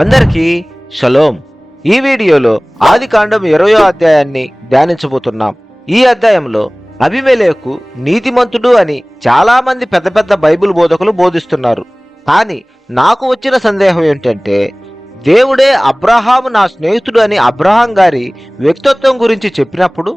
అందరికీ షలోం. ఈ వీడియోలో ఆది కాండం ఇరవయో అధ్యాయాన్ని ధ్యానించబోతున్నాం. ఈ అధ్యాయంలో అభిమేలేకు నీతిమంతుడు అని చాలా మంది పెద్ద పెద్ద బైబిల్ బోధకులు బోధిస్తున్నారు. కానీ నాకు వచ్చిన సందేహం ఏంటంటే దేవుడే అబ్రహాము నా స్నేహితుడు అని అబ్రహాం గారి వ్యక్తిత్వం గురించి చెప్పినప్పుడు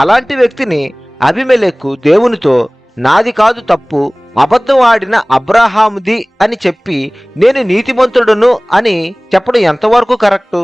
అలాంటి వ్యక్తిని అభిమెలెక్కు దేవునితో నాది కాదు తప్పు అబద్ధం ఆడిన అబ్రహాముది అని చెప్పి నేను నీతిమంతుడును అని చెప్పడం ఎంతవరకు కరెక్టు?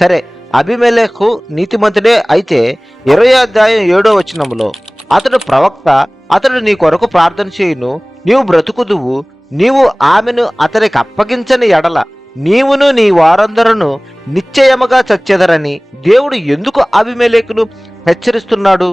సరే అభిమెలకు నీతిమంతుడే అయితే ఇరవై అధ్యాయం ఏడో వచనంలో అతడు ప్రవక్త అతడు నీ కొరకు ప్రార్థన చేయును నీవు బ్రతుకుదువు నీవు ఆమెను అతనికి అప్పగించని ఎడల నీవును నీ వారందరూ నిశ్చయముగా చచ్చెదరని దేవుడు ఎందుకు అభిమేలేకును హెచ్చరిస్తున్నాడు?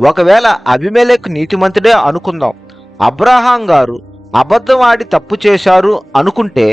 ఒకవేళ అభిమేలేకు నీతిమంతుడే అనుకుందాం. అబ్రహాం గారు అబద్ధం తప్పు చేశారు అనుకుంటే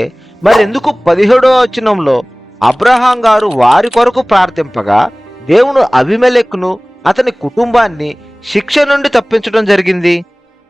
మరెందుకు పదిహేడో వచనంలో అబ్రహాం గారు వారి కొరకు ప్రార్థింపగా దేవుడు అభిమలెక్ను అతని కుటుంబాన్ని శిక్ష నుండి తప్పించడం జరిగింది.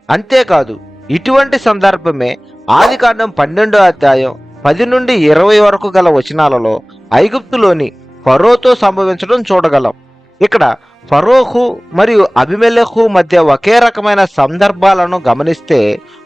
అంతేకాదు ఇటువంటి సందర్భమే ఆదికాండం పన్నెండో అధ్యాయం పది నుండి ఇరవై వరకు గల వచనాలలో ఐగుప్తులోని ఫరోతో సంభవించడం చూడగలం. ఇక్కడ ఫరోహు మరియు అభిమెలెహు మధ్య ఒకే రకమైన సందర్భాలను గమనిస్తే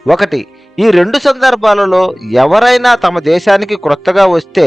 ఒకటి ఈ రెండు సందర్భాలలో ఎవరైనా తమ దేశానికి క్రొత్తగా వస్తే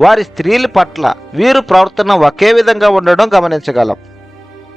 వారి స్త్రీల పట్ల వీరు ప్రవర్తన ఒకే విధంగా ఉండడం గమనించగలం.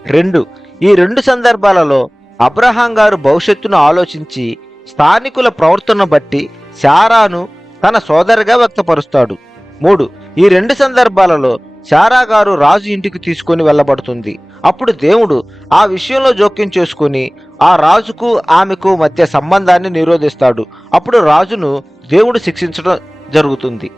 రెండు ఈ రెండు సందర్భాలలో అబ్రహాం గారు భవిష్యత్తును ఆలోచించి స్థానికుల ప్రవర్తన బట్టి శారాను తన సోదరిగా వ్యక్తపరుస్తాడు. మూడు ఈ రెండు సందర్భాలలో శారా గారు రాజు ఇంటికి తీసుకొని వెళ్ళబడుతుంది. అప్పుడు దేవుడు ఆ విషయంలో జోక్యం చేసుకుని ఆ రాజుకు ఆమెకు మధ్య సంబంధాన్ని నిరోధిస్తాడు. అప్పుడు రాజును దేవుడు శిక్షించడం జరుగుతుంది.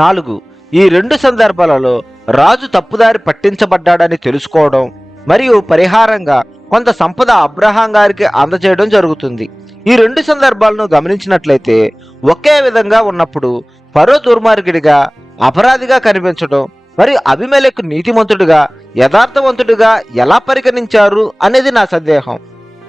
నాలుగు ఈ రెండు సందర్భాలలో రాజు తప్పుదారి పట్టించబడ్డాడని తెలుసుకోవడం మరియు పరిహారంగా కొంత సంపద అబ్రహాం గారికి అందజేయడం జరుగుతుంది. ఈ రెండు సందర్భాలను గమనించినట్లయితే ఒకే విధంగా ఉన్నప్పుడు పరో దుర్మార్గుడిగా అపరాధిగా కనిపించడం మరియు అభిమేలకు నీతిమంతుడుగా యథార్థవంతుడిగా ఎలా పరిగణించారు అనేది నా సందేహం.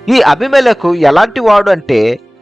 ఈ అభిమేలకు ఎలాంటి వాడు అంటే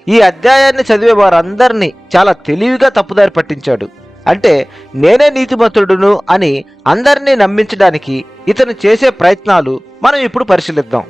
ఈ అధ్యాయాన్ని చదివే వారందరినీ చాలా తెలివిగా తప్పుదారి పట్టించాడు. అంటే నేనే నీతిమంతుడును అని అందరినీ నమ్మించడానికి ఇతను చేసే ప్రయత్నాలు మనం ఇప్పుడు పరిశీలిద్దాం.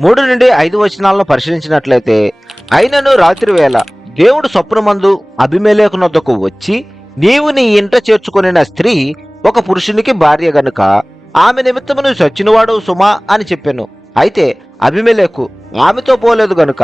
మూడు నుండి ఐదు వచనాలను పరిశీలించినట్లయితే అయినను రాత్రి వేళ దేవుడు స్వప్నమందు అభిమేలేకునొద్దకు వచ్చి నీవు నీ ఇంట చేర్చుకొనిన స్త్రీ ఒక పురుషునికి భార్య గనుక ఆమె నిమిత్తమును చచ్చినవాడు సుమా అని చెప్పాను. అయితే అభిమలేకు ఆమెతో పోలేదు గనుక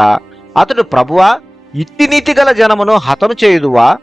అతడు ప్రభువా ఇట్టి నీతి గల జనమును హతము చేయుదువా?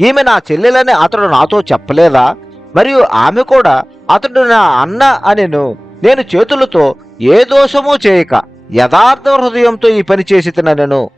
ఈమె నా చెల్లెలని అతడు నాతో చెప్పలేదా? మరియు ఆమె కూడా అతడు నా అన్న అనెను. నేను చేతులతో ఏ దోషమూ చేయక యథార్థ హృదయంతో ఈ పని చేసి తినను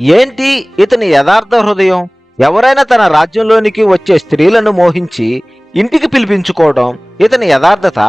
ఏంటి ఇతని యథార్థ హృదయం? ఎవరైనా తన రాజ్యంలోనికి వచ్చే స్త్రీలను మోహించి ఇంటికి పిలిపించుకోవడం ఇతని యథార్థత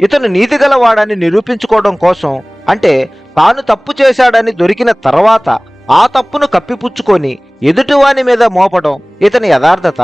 ఇతను నీతిగలవాడని నిరూపించుకోవడం కోసం అంటే తాను తప్పు చేశాడని దొరికిన తర్వాత ఆ తప్పును కప్పిపుచ్చుకొని ఎదుటివాని మీద మోపడం ఇతని యథార్థత.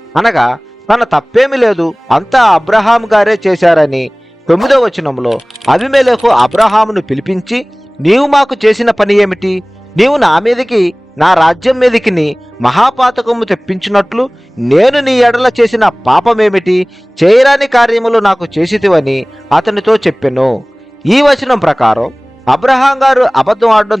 అనగా తన తప్పేమీ లేదు అంతా అబ్రహాం గారే చేశారని తొమ్మిదో వచనంలో అభిమేలకు అబ్రహామును పిలిపించి నీవు మాకు చేసిన పని ఏమిటి? నీవు నా మీదకి నా రాజ్యం మీదకి మహాపాతకము తెప్పించినట్లు నేను నీ ఎడల చేసిన పాపమేమిటి? చేయరాని కార్యములు నాకు చేసితివని అతనితో చెప్పెను. ఈ వచనం ప్రకారం అబ్రహాం గారు అబద్ధం ఆడడం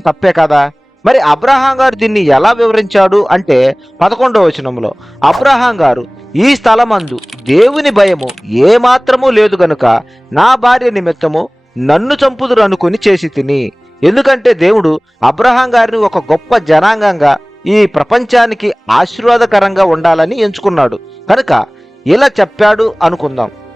తప్పే కదా? మరి అబ్రహాం గారు దీన్ని ఎలా వివరించాడు అంటే పదకొండవ వచనంలో అబ్రహాం గారు ఈ స్థలమందు దేవుని భయము ఏమాత్రమూ లేదు గనుక నా భార్య నిమిత్తము నన్ను చంపుదురు అనుకుని చేసి తిని. ఎందుకంటే దేవుడు అబ్రహాం గారిని ఒక గొప్ప జనాంగంగా ఈ ప్రపంచానికి ఆశీర్వాదకరంగా ఉండాలని ఎంచుకున్నాడు. కనుక ఇలా చెప్పాడు అనుకుందాం.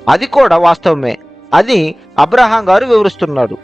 అది కూడా వాస్తవమే. అది అబ్రహాం గారు వివరిస్తున్నాడు.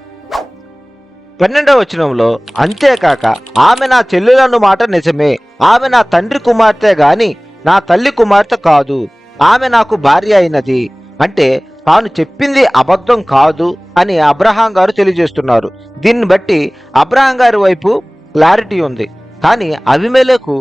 పన్నెండవ వచనంలో అంతేకాక ఆమె నా చెల్లెలను మాట నిజమే. ఆమె నా తండ్రి కుమార్తె గాని నా తల్లి కుమార్తె కాదు. ఆమె నాకు భార్య అయినది. అంటే తాను చెప్పింది అబద్ధం కాదు అని అబ్రహాం గారు తెలియజేస్తున్నారు. దీన్ని బట్టి అబ్రహాం గారి వైపు క్లారిటీ ఉంది. కానీ అవిమేలకు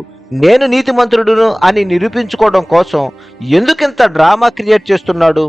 నేను నీతిమంతుడును అని నిరూపించుకోవడం కోసం ఎందుకింత డ్రామా క్రియేట్ చేస్తున్నాడు?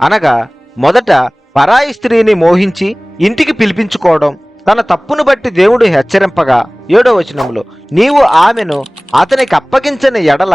అనగా మొదట పరాయి స్త్రీని మోహించి ఇంటికి పిలిపించుకోవడం తన తప్పును బట్టి దేవుడు హెచ్చరింపగా ఏడో వచనంలో నీవు ఆమెను అతనికి అప్పగించని ఎడల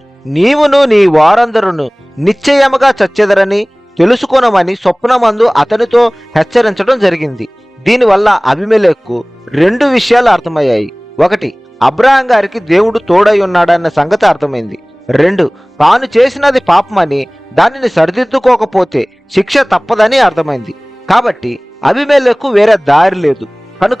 నీవును నీ వారందరును నిశ్చయముగా చచ్చెదరని తెలుసుకొనమని స్వప్నమందు అతనితో హెచ్చరించడం జరిగింది. దీనివల్ల అభిమేలెక్కు రెండు విషయాలు అర్థమయ్యాయి. ఒకటి అబ్రహాం గారికి దేవుడు తోడై ఉన్నాడన్న సంగతి అర్థమైంది. రెండు తాను చేసినది పాపమని దానిని సరిదిద్దుకోకపోతే శిక్ష తప్పదని అర్థమైంది. కాబట్టి అభిమేలకు వేరే దారి లేదు. కనుక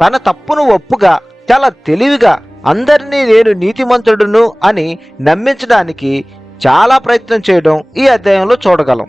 తన తప్పును ఒప్పుగా చాలా తెలివిగా అందరినీ నేను నీతిమంతుడును అని నమ్మించడానికి చాలా ప్రయత్నం చేయడం ఈ అధ్యాయంలో చూడగలం.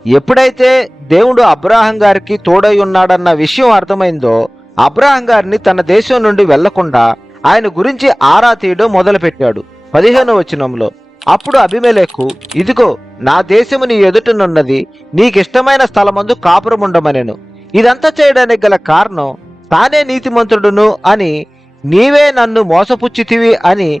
ఎప్పుడైతే దేవుడు అబ్రాహం గారికి తోడై ఉన్నాడన్న విషయం అర్థమైందో అబ్రాహం గారిని తన దేశం నుండి వెళ్ళకుండా ఆయన గురించి ఆరా తీయడం మొదలుపెట్టాడు. పదిహేను వచనంలో అప్పుడు అభిమేలకు ఇదిగో నా దేశము నీ ఎదుటనున్నది నీకిష్టమైన స్థలమందు కాపురముండమనెను ఇదంతా చేయడానికి గల కారణం తానే నీతిమంతుడును అని నీవే నన్ను మోసపుచ్చితివి అని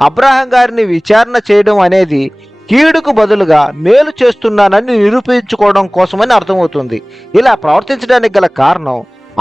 అబ్రాహం గారిని విచారణ చేయడం అనేది కీడుకు బదులుగా మేలు చేస్తున్నానని నిరూపించుకోవడం కోసమని అర్థమవుతుంది. ఇలా ప్రవర్తించడానికి గల కారణం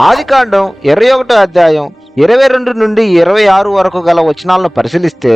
ఆదికాండం ఇరవై ఒకటో అధ్యాయం ఇరవై రెండు నుండి ఇరవై ఆరు వరకు గల వచనాలను పరిశీలిస్తే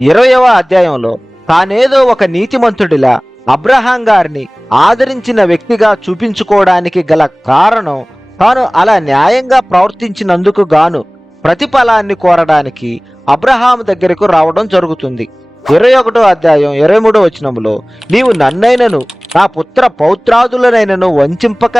ఇరవయవ అధ్యాయంలో తానేదో ఒక నీతిమంతుడిలా అబ్రహాం గారిని ఆదరించిన వ్యక్తిగా చూపించుకోవడానికి గల కారణం తాను అలా న్యాయంగా ప్రవర్తించినందుకు గాను ప్రతిఫలాన్ని కోరడానికి అబ్రహాం దగ్గరకు రావడం జరుగుతుంది. ఇరవై ఒకటో అధ్యాయం ఇరవై మూడో వచనంలో నీవు నన్నైనను నా పుత్ర పౌత్రాదులనైనను వంచింపక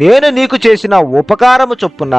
నేను నీకు చేసిన ఉపకారము చొప్పున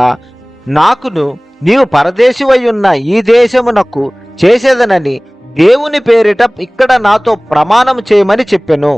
నాకును నీవు పరదేశివై ఉన్న ఈ దేశమునకు చేసేదనని దేవుని పేరిట ఇక్కడ నాతో ప్రమాణం చేయమని చెప్పాను.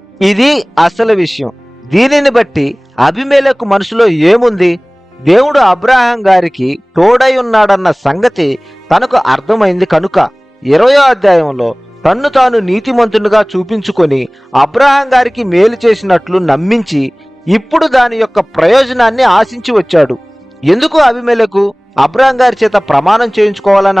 ఇది అసలు విషయం. దీనిని బట్టి అభిమేలకు మనసులో ఏముంది? దేవుడు అబ్రాహాం గారికి తోడై ఉన్నాడన్న సంగతి తనకు అర్థమైంది కనుక ఇరవయో అధ్యాయంలో తన్ను తాను నీతిమంతునిగా చూపించుకొని అబ్రహాం గారికి మేలు చేసినట్లు నమ్మించి ఇప్పుడు దాని యొక్క ప్రయోజనాన్ని ఆశించి వచ్చాడు. ఎందుకు అభిమేలకు అబ్రహాం గారి చేత ప్రమాణం చేయించుకోవాలని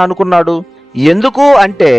అనుకున్నాడు? ఎందుకు అంటే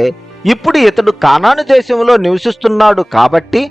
ఇప్పుడు ఇతడు కానాను దేశంలో నివసిస్తున్నాడు కాబట్టి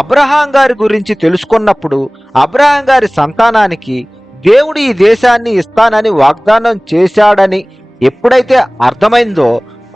అబ్రహాం గారి గురించి తెలుసుకున్నప్పుడు అబ్రహాం గారి సంతానానికి దేవుడు ఈ దేశాన్ని ఇస్తానని వాగ్దానం చేశాడని ఎప్పుడైతే అర్థమైందో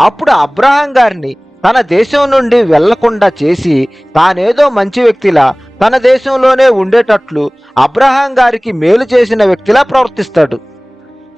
అప్పుడు అబ్రహాం గారిని తన దేశం నుండి వెళ్ళకుండా చేసి తానేదో మంచి వ్యక్తిలా తన దేశంలోనే ఉండేటట్లు అబ్రహాం గారికి మేలు చేసిన వ్యక్తిలా ప్రవర్తిస్తాడు.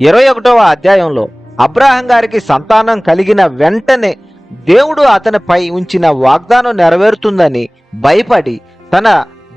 ఇరవై ఒకటవ అధ్యాయంలో అబ్రహాం గారికి సంతానం కలిగిన వెంటనే దేవుడు అతనిపై ఉంచిన వాగ్దానం నెరవేరుతుందని భయపడి తన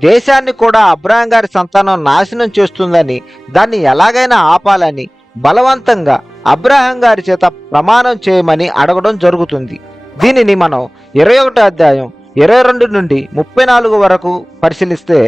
దేశాన్ని కూడా అబ్రహాం గారి సంతానం నాశనం చేస్తుందని దాన్ని ఎలాగైనా ఆపాలని బలవంతంగా అబ్రహాం గారి చేత ప్రమాణం చేయమని అడగడం జరుగుతుంది. దీనిని మనం ఇరవై ఒకటో అధ్యాయం ఇరవై రెండు నుండి ముప్పై నాలుగు వరకు పరిశీలిస్తే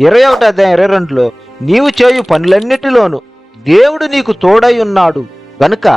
ఇరవై ఒకటి అధ్యాయం ఇరవై రెండులో నీవు చేయు పనులన్నిటిలోనూ దేవుడు నీకు తోడై ఉన్నాడు. గనుక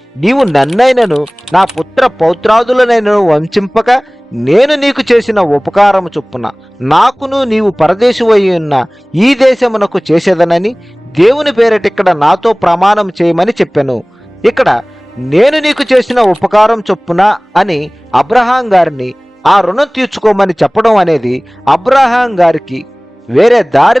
నీవు నన్నైనను నా పుత్ర పౌత్రాదులనైనను వంచింపక నేను నీకు చేసిన ఉపకారము చొప్పున నాకును నీవు పరదేశివై ఉన్న ఈ దేశమునకు చేసేదనని దేవుని పేరటిక్కడ నాతో ప్రమాణం చేయమని చెప్పాను. ఇక్కడ నేను నీకు చేసిన ఉపకారం చొప్పున అని అబ్రహాం గారిని ఆ రుణం తీర్చుకోమని చెప్పడం అనేది అబ్రహాం గారికి వేరే దారి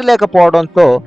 లేకపోవడంతో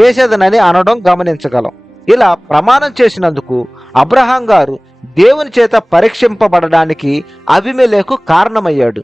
చేసేదనని అనడం గమనించగలం. ఇలా ప్రమాణం చేసినందుకు అబ్రహాం గారు దేవుని చేత పరీక్షింపబడడానికి అభిమేలేకు కారణమయ్యాడు.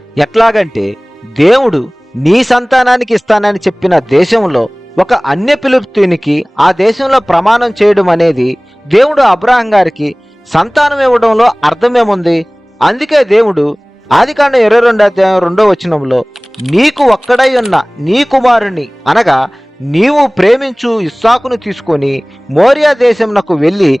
ఎట్లాగంటే దేవుడు నీ సంతానానికి ఇస్తానని చెప్పిన దేశంలో ఒక అన్య పిలుపుతునికి ఆ దేశంలో ప్రమాణం చేయడం అనేది దేవుడు అబ్రాహం గారికి సంతానం ఇవ్వడంలో అర్థమేముంది? అందుకే దేవుడు ఆదికాండ ఇరవై రెండు అధ్యాయం రెండో వచనంలో నీకు ఒక్కడై ఉన్న నీ కుమారుని అనగా నీవు ప్రేమించు ఇస్సాకును తీసుకొని మోరియా దేశంనకు వెళ్ళి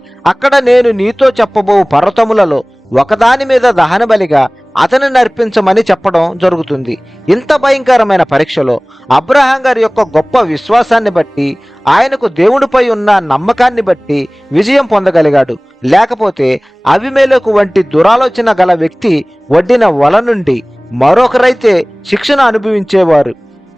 అక్కడ నేను నీతో చెప్పబో పర్వతములలో ఒకదాని మీద దహనబలిగా అతని నర్పించమని చెప్పడం జరుగుతుంది. ఇంత భయంకరమైన పరీక్షలో అబ్రహాం గారి యొక్క గొప్ప విశ్వాసాన్ని బట్టి ఆయనకు దేవుడిపై ఉన్న నమ్మకాన్ని బట్టి విజయం పొందగలిగాడు. లేకపోతే అవిమేలకు వంటి దురాలోచన గల వ్యక్తి వడ్డిన వల నుండి మరొకరైతే శిక్షణ అనుభవించేవారు.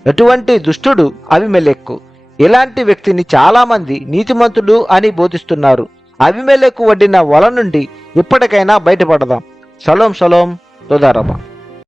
ఎటువంటి దుష్టుడు అవిమెలెక్కు ఇలాంటి వ్యక్తిని చాలామంది నీతిమంతుడు అని బోధిస్తున్నారు. అవిమెలకు వడ్డిన వల నుండి ఇప్పటికైనా బయటపడదాం. సలోం సలోం తుదారబా